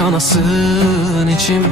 Kanasın içim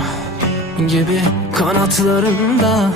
gibi kanatlarında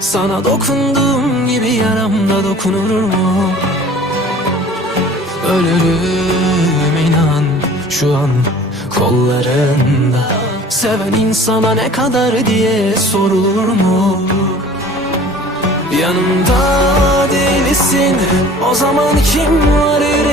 Sana dokunduğum gibi yaramda dokunur mu? Ölürüm inan şu an kollarında Seven insana ne kadar diye sorulur mu? Yanımda değilsin O zaman kim var yüreğinde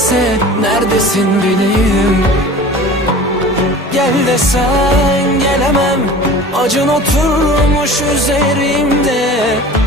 Değilse neredesin bileyim. Gel desen gelemem Acın oturmuş üzerimde.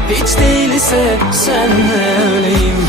Hiç değilse senle öleyim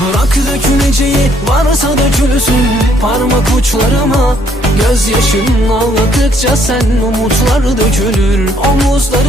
Bırak döküleceği varsa dökülsün Parmak uçlarıma. Gözyaşın ağladıkça sen umutlar dökülür Omuzlarıma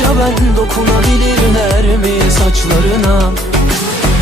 yaşadıkça ben dokunabilirler mi saçlarına?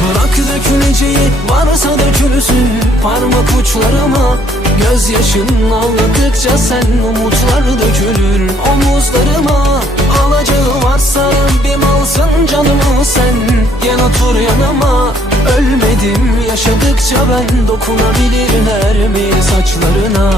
Bırak döküleceği varsa dökülsün Parmak uçlarıma. Gözyaşın ağladıkça sen umutlar dökülür Omuzlarıma. Alacağı varsa bir alsın canımı sen Gel otur yanıma. Ölmedim yaşadıkça ben dokunabilirler mi saçlarına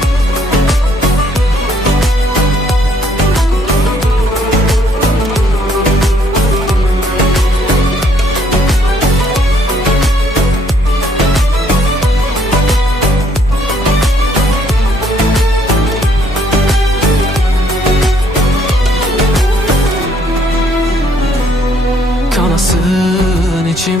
Kanasın içim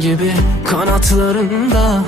gibi kanatlarında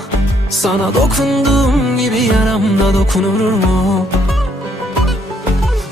Sana dokunduğum gibi yaramda dokunur mu?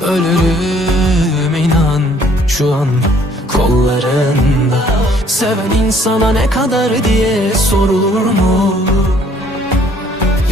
Ölürüm inan şu an kollarında Seven insana ne kadar diye sorulur mu?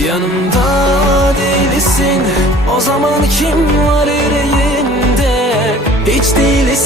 Yanımda değilsin O zaman kim var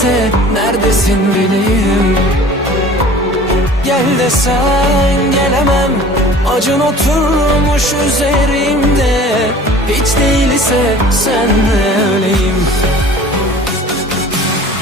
değilse neredesin bileyim? Gel desen gelemem. Acın oturmuş üzerimde. Hiç değilse senle öleyim.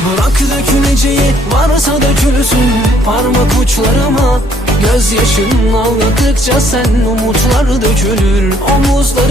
Bırak döküleceği varsa dökülsün Parmak uçlarıma. Gözyaşın ağladıkça sen umutlar dökülür. Omuzlarıma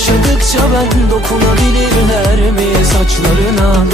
yaşadıkça ben dokunabilirler mi saçlarına?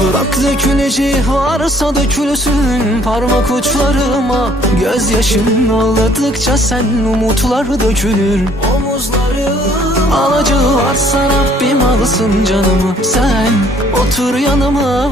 Bırak döküleceği varsa dökülsün parmak uçlarıma. Gözyaşın ağladıkça sen umutlar dökülür. Omuzlarım Alacağı varsa Rabbim alsın canımı. Sen otur yanıma.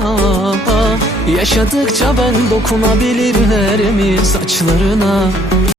Yaşadıkça ben dokunabilirler mi saçlarına